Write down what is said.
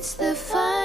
It's the fun.